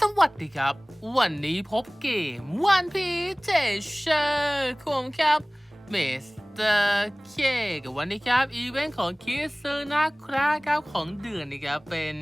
สวัสดีครับ วันนี้พบเกมวันพีเจเชอร์ผมครับเมสเตอร์เคกับวันนี้ครับ อีเวนต์ของคิสซึนะครับครับของเดือนนะครับ เป็น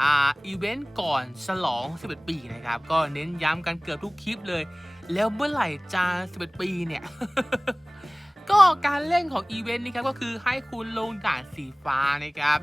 อ่าอีเวนต์ก่อนฉลอง 11 ปีนะครับ ก็เน้นย้ำกันเกือบทุกคลิปเลย แล้วเมื่อไหร่จะ11 ปีเนี่ย ก็การเล่นของอีเวนต์นี้ครับก็คือให้คุณลงด่านสีฟ้านะครับ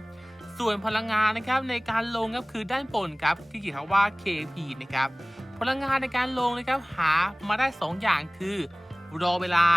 ส่วนพลังงานนะครับในการลงครับคือด้านบนครับที่เขียนคำว่า KP นะครับพลังงานในการลงนะครับหามาได้ 2 อย่างคือ รอเวลา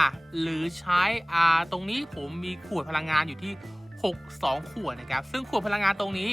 หรือใช้อ่าตรงนี้ผมมีขวดพลังงานอยู่ที่ 6 2 ขวดนะครับ ซึ่งขวดพลังงานตรงนี้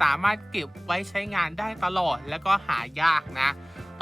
สามารถเก็บไว้ใช้งานได้ตลอดแล้วก็หายากนะ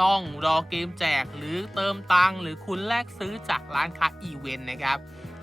ต้องรอเกมแจกหรือเติมตังหรือคุณแลกซื้อจากร้านค้าอีเวนต์นะครับ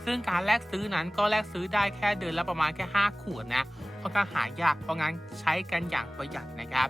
ซึ่งการแลกซื้อนั้นก็แลกซื้อได้แค่เดือนละประมาณแค่ 5 ขวดนะ ค่อนข้างหายาก เพราะงั้นใช้กันอย่างประหยัดนะครับ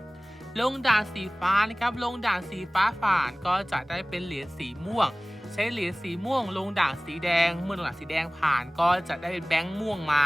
ลงด่านสีฟ้านะครับลงด่านสีฟ้าผ่านก็จะได้เป็นเหรียญสีม่วง ใช้เหรียญสีม่วง ลงด่านสีแดง เมื่อลงด่านสีแดงผ่านก็จะได้เป็นแบงค์ม่วงมา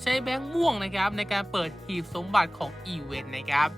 ใช้แบงค์ม่วงนะครับในการเปิดหีบสมบัติของอีเวนต์นะครับ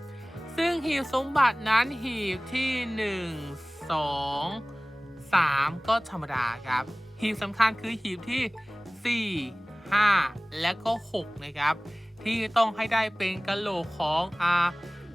ซึ่งหีบสมบัตินั้นหีบที่ 1 2 3 ก็ธรรมดาครับ หีบสำคัญคือหีบที่ 4 5 และก็ 6 นะครับ ที่ต้องให้ได้เป็นกะโหลกของอา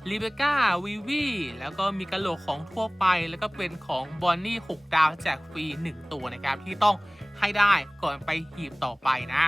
ลิเบก้าวิวีแล้วก็มีกะโหลกของทั่วไป แล้วก็เป็นของบอนนี่ 6 ดาวแจกฟรี 1 ตัวนะครับ ที่ต้องให้ได้ก่อนไปหีบต่อไปนะ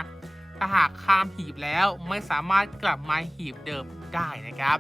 ถ้าหากข้ามหีบแล้วไม่สามารถกลับมาหีบเดิมได้นะครับ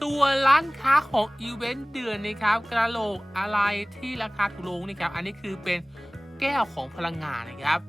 ส่วนร้านค้าของอีเวนต์เดือนนะครับกระโหลกอะไรที่ราคาถูกลงนะครับ อันนี้คือเป็นแก้วของพลังงานนะครับ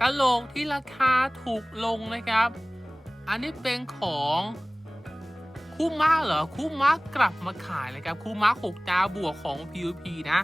กระโหลกที่ราคาถูกลงนะครับ อันนี้เป็นของคู่ม้าเหรอคู่ม้ากลับมาขายนะครับคู่ม้า6ดาวบวกของ PVP นะ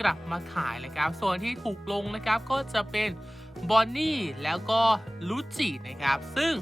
กลับมาขายนะครับ ส่วนที่ถูกลงนะครับก็จะเป็นบอนนี่แล้วก็ลูจินะครับ ซึ่ง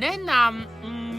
แนะนำม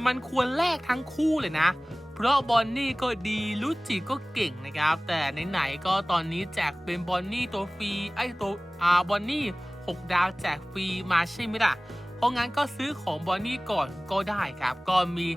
มันควรแลกทั้งคู่เลยนะ เพราะบอนนี่ก็ดีลูจิก็เก่งนะครับ แต่ไหนๆก็ตอนนี้แจกเป็นบอนนี่ตัวฟรีไอ้ตัวอ่าบอนนี่6ดาวแจกฟรีมาใช่ไหมล่ะ เพราะงั้นก็ซื้อของบอนนี่ก่อนก็ได้ครับ ก็มี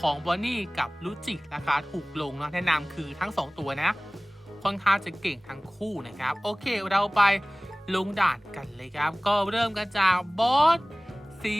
ของบอนนี่กับลูจิราคาถูกลงนะแนะนำคือทั้ง 2 ตัวนะ ค่อนข้างจะเก่งทั้งคู่นะครับ โอเคเราไปลงด่านกันเลยครับ ก็เริ่มกันจากบอสสี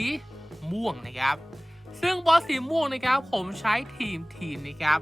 ม่วงนะครับ ซึ่งบอสสีม่วงนะครับ ผมใช้ทีมทีมนะครับ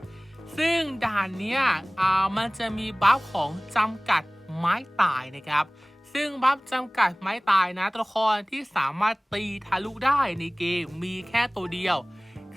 ซึ่งด่านเนี้ยอ่ามันจะมีบัฟของจำกัดไม้ตายนะครับ ซึ่งบัฟจำกัดไม้ตายนะตัวละครที่สามารถตีทะลุได้ในเกมมีแค่ตัวเดียว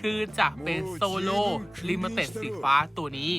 คือจะเป็นโซโล่ลิมิเต็ดสีฟ้าตัวนี้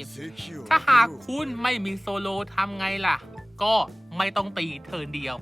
ถ้าหากคุณไม่มีโซโลทำไงล่ะ ก็ไม่ต้องตีเทิร์นเดียว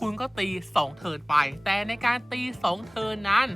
คุณก็ตี 2 เทิร์นไป แต่ในการตี 2 เทิร์นนั้น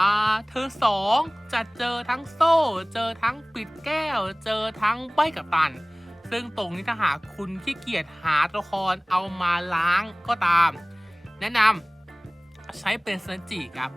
อ่าเทิร์นสองจะเจอทั้งโซ่ เจอทั้งปิดแก้ว เจอทั้งใบกับตัน ซึ่งตรงนี้ถ้าหากคุณขี้เกียจหาตัวละครเอามาล้างก็ตาม แนะนำใช้เป็นซันจิครับ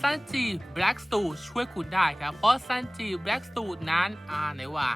ซันจิแบล็กสูตช่วยคุณได้ครับ เพราะซันจิแบล็กสูตนั้นอ่าไหนว่า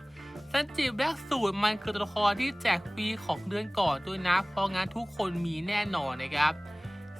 ซันจิแบล็กสูตรมันคือตัวละครที่แจกฟรีของเดือนก่อนด้วยนะ เพราะงั้นทุกคนมีแน่นอนนะครับ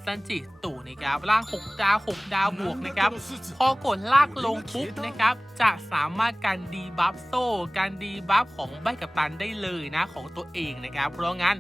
ซันจิตู่นะครับล่าง 6 ดาว 6 ดาวบวกนะครับ พอกดลากลงปุ๊บนะครับ จะสามารถการดีบัฟโซ่ การดีบัฟของใบกัปตันได้เลยนะของตัวเองนะครับ เพราะงั้น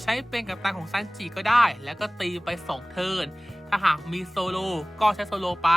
ใช้เป็นกัปตันของซันจิก็ได้ แล้วก็ตีไป 2 เทิร์นถ้าหากมีโซโล่ก็ใช้โซโล่ไป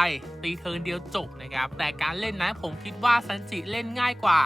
ตีเทิร์นเดียวจบนะครับ แต่การเล่นนั้นผมคิดว่าซันจิเล่นง่ายกว่า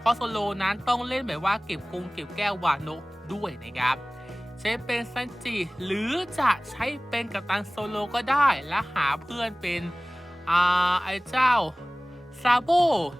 เพราะโซโลนั้นต้องเล่นแบบว่าเก็บกรุงเก็บแก้ววาโนะด้วยนะครับ เชฟเป็นซันจิหรือจะใช้เป็นกัปตันโซโลก็ได้ และหาเพื่อนเป็นอ่าไอเจ้าซาโบ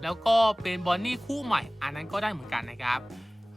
แล้วก็เป็นบอนนี่คู่ใหม่ อันนั้นก็ได้เหมือนกันนะครับ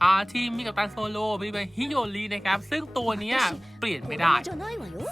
อาทีมมีกัปตันโซโลมีเป็นฮิโยรีนะครับ ซึ่งตัวนี้เปลี่ยนไม่ได้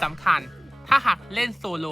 สำคัญถ้าหากเล่นโซโล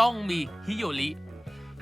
ต้องมีฮิโยริ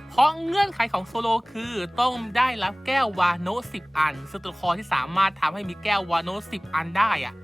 เพราะเงื่อนไขของโซโลคือต้องได้รับแก้ววาโนะ10 อันซึ่งตัวละครที่สามารถทำให้มีแก้ววาโนะ10 อันได้อะ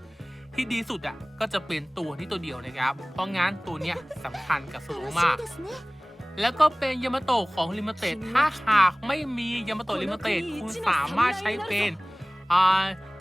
ที่ดีสุดอะก็จะเป็นตัวที่ตัวเดียวนะครับ เพราะงั้นตัวเนี้ยสำคัญกับสโลมาก แล้วก็เป็นยามาโตะของลิมเต็ถ้าหากไม่มียามาโตะลิมเต็คุณสามารถใช้เป็น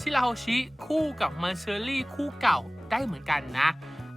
ชิราโฮชิคู่กับมันเชอรี่คู่เก่าได้เหมือนกันนะ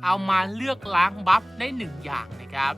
เอามาเลือกล้างบัฟได้หนึ่งอย่างนะครับ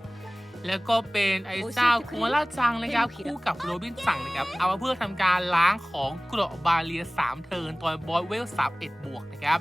แล้วก็เป็นไอ้เจ้าคุมาราจังนะครับคู่กับโรบินสังนะครับ เอามาเพื่อทำการล้างของเกราะบาเลีย3เทิร์นตอนบอยเวลสามเอ็ดบวกนะครับ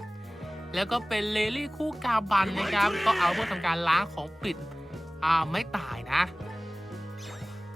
แล้วก็เป็นเลลี่คู่กาบันนะครับ ก็เอาเพื่อทำการล้างของปิดอ่าไม่ตายนะ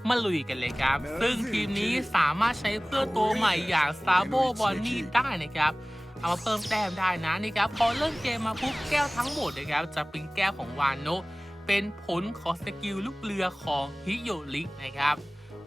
มาลุยกันเลยครับ ซึ่งทีมนี้สามารถใช้เพื่อนตัวใหม่อย่างซาโบบอนนี่ได้นะครับ เอามาเพิ่มแต้มได้นะนี่ครับ พอเริ่มเกมมาปุ๊บแก้วทั้งหมดนะครับ จะเป็นแก้วของวานโนะเป็นผลของสกิลลูกเรือของฮิโยรินะครับ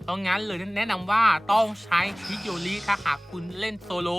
เพราะงั้นเลยแนะนำว่าต้องใช้ฮิโยริถ้าหากคุณเล่นโซโล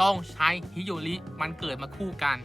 ต้องใช้ฮิโยริมันเกิดมาคู่กัน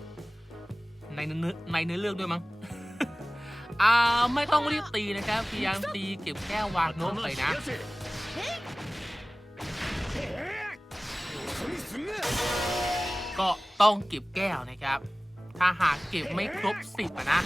ในเนื้อในเนื้อเรื่องด้วยมั้งอ่าไม่ต้องรีบตีนะครับพยายามตีเก็บแก้ววานโนะไปนะก็ต้องเก็บแก้วนะครับ ถ้าหากเก็บไม่ครบ10อะนะ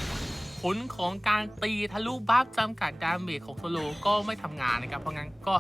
ผลของการตีทะลุบัฟจำกัดดาเมจของโซโลก็ไม่ทำงานนะครับ เพราะงั้นก็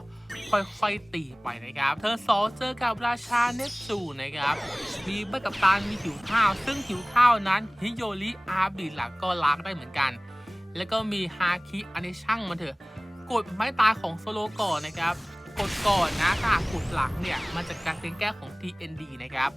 ค่อยๆตีไปนะครับเธอสองเจอกับราชาเนปจูนะครับมีใบกับตานมีหิวข้าว ซึ่งหิวข้าวนั้นฮิโยริอาบิหลักก็ล้างได้เหมือนกัน แล้วก็มีฮาคิอันนี้ช่างมันเถอะ กดไม้ตายของโซโลก่อนนะครับกดก่อนนะถ้าหากดหลังเนี่ยมันจะกายเป็นแก้วของ TND นะครับ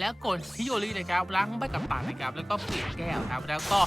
แล้วกดฮิโยรินะครับล้างใบกับตันนะครับแล้วก็เปลี่ยนแก้วครับแล้วก็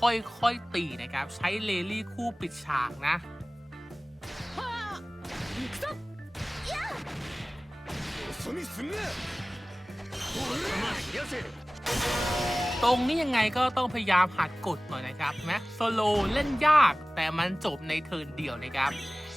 ค่อยๆตีนะครับ ใช้เลลี่คู่ปิดฉากนะตรงนี้ยังไงก็ต้องพยายามหัดกดหน่อยนะครับแม้โซโลเล่นยากแต่มันจบในเทิร์นเดียวนะครับ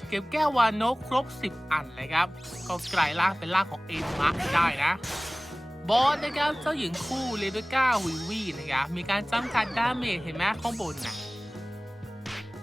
เก็บแก้ววานโนครบ 10 อันเลยครับ ก็กลายร่างเป็นร่างของเอ็นมาร์ได้นะ บอสนะครับเจ้าหญิงคู่เลเบก้าวิวีนะครับมีการจำกัดดาเมจเห็นไหมข้างบนนะ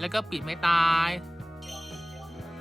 แล้วก็ปิดไม่ตาย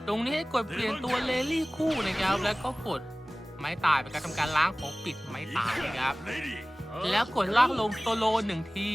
ตรงนี้ให้กดเปลี่ยนตัวเลลี่คู่นะครับ แล้วก็กดไม้ตายเป็นการทำการล้างของปิดไม้ตายนะครับ แล้วกดลากลงโซโลหนึ่งที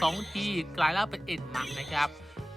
สองทีกลายร่างเป็นเอ็นมักนะครับ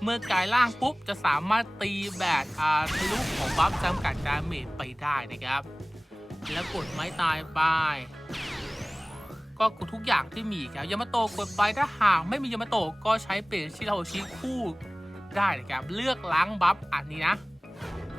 เมื่อกลายร่างปุ๊บจะสามารถตีแบบอาทะลุของบัฟจำกัดดาเมจไปได้นะครับ แล้วกดไม้ตายไป ก็ทุกอย่างที่มีครับยามาโตะกดไปถ้าหากไม่มียามาโตะก็ใช้เปลี่ยนชิราโฮชิคู่ได้นะครับ เลือกล้างบัฟอันนี้นะ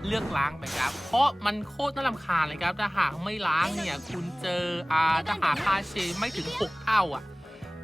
เลือกล้างไปครับ เพราะมันโคตรน่ารำคาญเลยครับ ถ้าหากไม่ล้างเนี่ย คุณเจออาถ้าหากคาเชไม่ถึง 6 เท่าอะ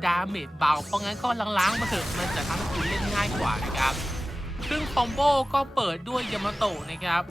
ดาเมจเบา เพราะงั้นก็ล้างๆมาเถอะ มันจะทำให้คุณเล่นง่ายกว่านะครับซึ่งคอมโบก็เปิดด้วยยามาโตะนะครับ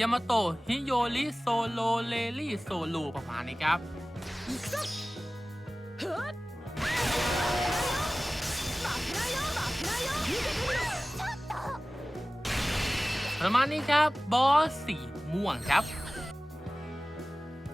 ยามาโตะฮิโยริโซโลเลรี่โซลูประมาณนี้ครับ ประมาณนี้ครับ บอสสีม่วงครับ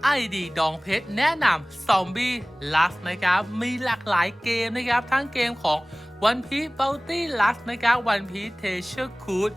ไอดีดองเพชรแนะนำซอมบี้ลัสนะครับ มีหลากหลายเกมนะครับ ทั้งเกมของวันพีเบลตี้ลัสนะครับวันพีเทเชอร์คูด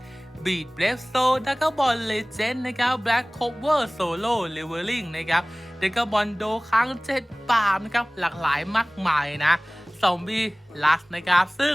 บีดเบลฟโซดัวก็บอลเลเจนด์นะครับแบล็กโคเวอร์โซโล่เลเวลลิงนะครับ เดักกบอลโดครั้งเจ็ดปามนะครับหลากหลายมากมายนะซอมบี้ลัสนะครับ ซึ่ง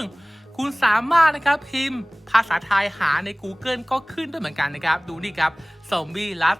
คุณสามารถนะครับพิมพ์ภาษาไทยหาใน Google ก็ขึ้นด้วยเหมือนกันนะครับ ดูนี่ครับซอมบี้ลัส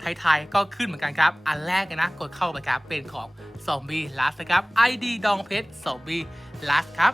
ไทยๆก็ขึ้นเหมือนกันครับ อันแรกนะกดเข้าไปครับเป็นของซอมบี้ลัสนะครับ ID ดองเพชรซอมบี้ลัสครับ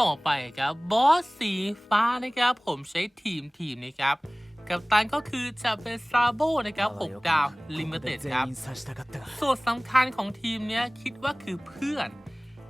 ต่อไปครับบอสสีฟ้านะครับ ผมใช้ทีมทีมนะครับ กับตันก็คือจะเป็นซาโบนะครับ6ดาวลิมิเต็ดครับส่วนสำคัญของทีมนี้คิดว่าคือเพื่อน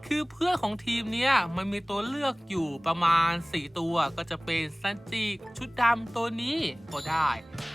คือเพื่อนของทีมนี้มันมีตัวเลือกอยู่ประมาณ 4 ตัวก็จะเป็นซันจิชุดดำตัวนี้ก็ได้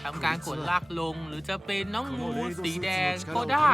ทำการขดลากลง หรือจะเป็นน้องงูสีแดงก็ได้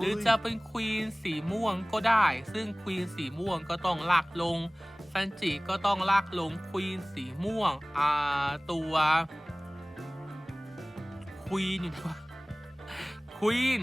หรือจะเป็นควีนสีม่วงก็ได้ ซึ่งควีนสีม่วงก็ต้องลากลงซันจิก็ต้องลากลงควีนสีม่วงอ่าตัว ควีนอยู่ไหนวะควีน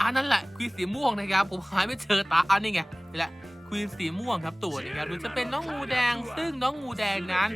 อันนั้นแหละควีนสีม่วงนะครับ ผมหายไม่เจอตาอันนี้ไงนี่แหละควีนสีม่วงครับตัวนะครับหรือจะเป็นน้องงูแดง ซึ่งน้องงูแดงนั้น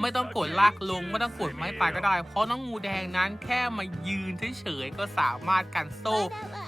ไม่ต้องกดลากลงไม่ต้องกดไม้ตายก็ได้ เพราะน้องงูแดงนั้นแค่มายืนเฉยๆก็สามารถกันโซ่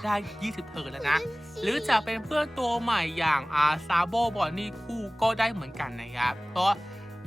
ได้ 20เทิร์นแล้วนะ หรือจะเป็นเพื่อนตัวใหม่อย่างอาซาโบบอนนี่คู่ก็ได้เหมือนกันนะครับ เพราะ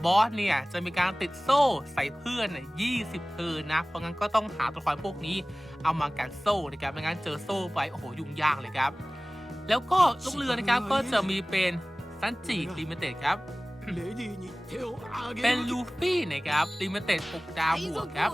บอสเนี่ยจะมีการติดโซ่ใส่เพื่อน 20 เทินนะ เพราะงั้นก็ต้องหาตัวคอยพวกนี้เอามากันโซ่นะครับไม่งั้นเจอโซ่ไปโอ้โหยุ่งยากเลยครับ แล้วก็ลูกเรือนะครับก็จะมีเป็นซันจิลิมิเต็ดครับ เป็นลูฟี่นะครับลิมิเต็ด6ดาวหัวครับ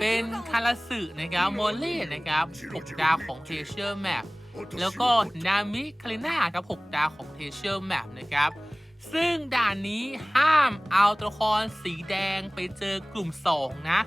เป็นคาราสึนะครับโมเล่นะครับ6ดาวของเทเชอร์แมปแล้วก็นามิคาริน่าครับ6ดาวของเทเชอร์แมปนะครับ ซึ่งด่านนี้ห้ามเอาตัวละครสีแดงไปเจอกลุ่ม 2 นะ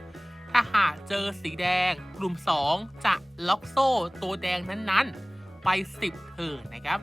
ถ้าหากเจอสีแดงกลุ่ม 2 จะล็อกโซ่ตัวแดงนั้นๆ ไป 10 เทิร์นนะครับ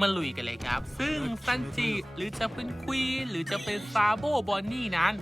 มาลุยกันเลยครับ ซึ่งซันจิหรือจะเป็นควีนหรือจะเป็นซาโบบอนนี่นั้น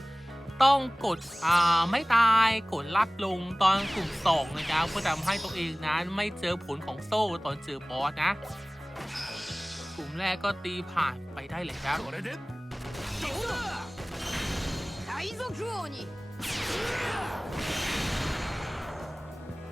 ต้องกดอ่าไม่ตายกดลักลงตอนกลุ่ม 2 นะครับเพื่อทำให้ตัวเองนั้นไม่เจอผลของโซ่ตอนเจอบอสนะ ลุ่มแรกก็ตีผ่านไปได้เลยครับ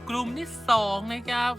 กลุ่มที่สองนะครับ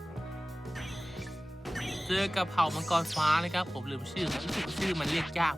เจอกับเผ่ามังกรฟ้านะครับ ผมลืมชื่อรู้สึกชื่อมันเรียกยาก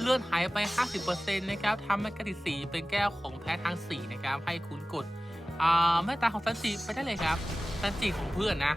เลื่อนหายไป 50%นะครับทำให้กระดิสีเป็นแก้วของแพ้ทางสีนะครับ ให้คุณกดแม่ตาของสันจิไปได้เลยครับสันจิของเพื่อนนะ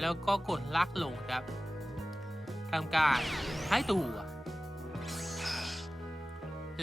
แล้วก็กดลากลงครับทำการให้ตัว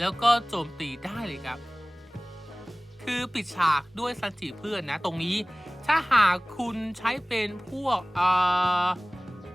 แล้วก็โจมตีได้เลยครับ คือปิดฉากด้วยซันจิเพื่อนนะ ตรงนี้ถ้าหากคุณใช้เป็นพวกเอ่อ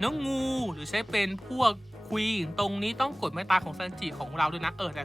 น้องงูหรือใช้เป็นพวกควีนตรงนี้ต้องกดไม้ตาของซันจิของเราด้วยนะเออแต่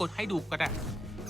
กดให้ดูก็ได้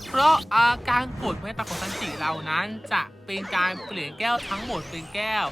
เพราะอาการกดไม้ตาของซันจิเรานั้นจะเป็นการเปลี่ยนแก้วทั้งหมดเป็นแก้ว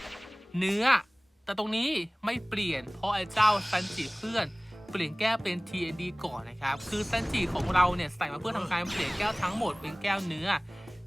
เนื้อ แต่ตรงนี้ไม่เปลี่ยน เพราะไอ้เจ้าซันจิเพื่อน เปลี่ยนแก้วเป็น TND ก่อนนะครับ คือซันจิของเราเนี่ยใส่มาเพื่อทำการเปลี่ยนแก้วทั้งหมดเป็นแก้วเนื้อ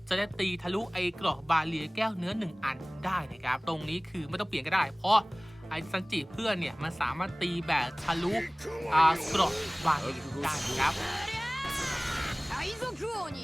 จะได้ตีทะลุไอ้กรอบบาเลียแก้วเนื้อหนึ่งอันได้นะครับ ตรงนี้คือไม่ต้องเปลี่ยนก็ได้ เพราะไอ้ซันจิเพื่อนเนี่ยมันสามารถตีแบบทะลุอ่ากรอบบาเลียได้นะครับ 海賊王に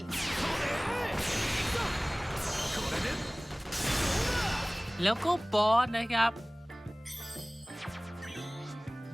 แล้วก็บอสนะครับ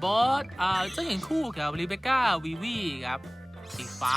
บอสอ่าเจ้าหญิงคู่กับริเบคก้าวีวีครับ สีฟ้า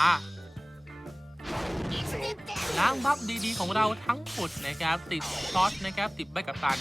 ล้างบัฟดีๆของเราทั้งหมดนะครับ ติดช็อตนะครับ ติดใบกับตัน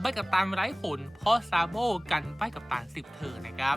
ใบกับตันไร้ผล เพราะซาโบกันใบกับตัน10เธอนะครับ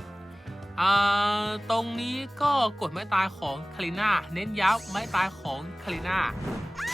ตรงนี้ก็กดไม้ตายของคาริน่าเน้นย้ำไม้ตายของคาริน่า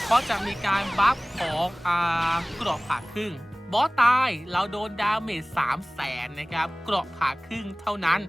เพราะจะมีการบัฟของอกรอบผ่าครึ่ง บอสตายเราโดนดาเมจ3แสนนะครับ เกราะผ่าครึ่งเท่านั้น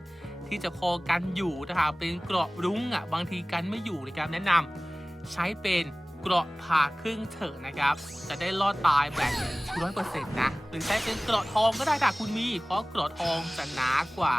ที่จะพอกันอยู่ถ้าหากเป็นเกราะรุ้งอะบางทีกันไม่อยู่นะครับแนะนำใช้เป็นเกราะผ่าครึ่งเถอะนะครับ จะได้รอดตายแบบร้อยเปอร์เซ็นต์นะ หรือใช้เป็นเกราะทองก็ได้ถ้าคุณมี เพราะเกราะทองจะหนากว่า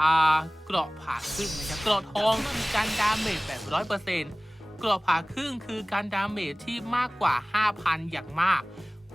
อ่าเกราะผ่าครึ่งนะครับเกราะทองคือการดาเมจแบบร้อยเปอร์เซ็นต์เกราะผ่าครึ่งคือการดาเมจที่มากกว่า 5,000 อย่างมาก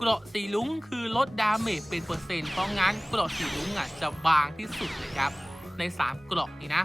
กราะสีลุ้งคือลดดาเมจเป็นเปอร์เซ็นต์เพราะงั้นเกราะสีลุ้งอะจะบางที่สุดนะครับ ใน3เกราะนี้นะ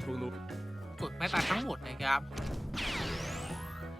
人のกดแม้แต่ทั้งหมดนะครับ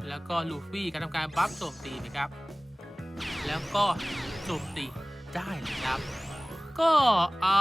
แล้วก็ลูฟี่การทำการบัฟโจมตีนะครับ แล้วก็โจมตีได้นะครับ ก็เอ่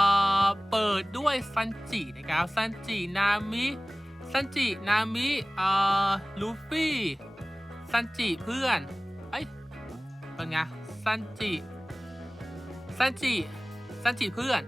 อเปิดด้วยซันจินะครับซันจินามิซันจินามิเอ่อลูฟี่ซันจิเพื่อน เป็นไงซันจิซันจิซันจิเพื่อน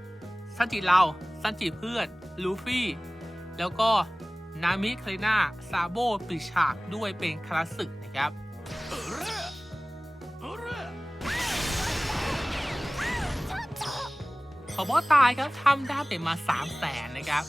ซันจิเราซันจิเพื่อนลูฟี่ แล้วก็นามิเคาริน่าซาโบปิดฉากด้วยเป็นคลาสสิกนะครับおらพอบอตายครับทำดาเมจมา3 0 0แสนนะครับ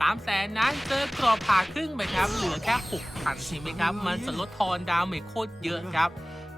3 0 0แสนนั้นเจอกรอบผ่าครึ่งไปครับ เหลือแค่6พันใช่ไหมครับ มันจะลดทอนดาเมจโคตรเยอะครับ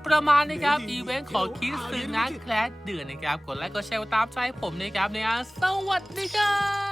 ประมาณนะครับอีเวนต์ของคิสซึนะแคลสเดือนนะครับกดไลค์กดแชร์ตามใจผมนะครับในอาสวัสดีครับ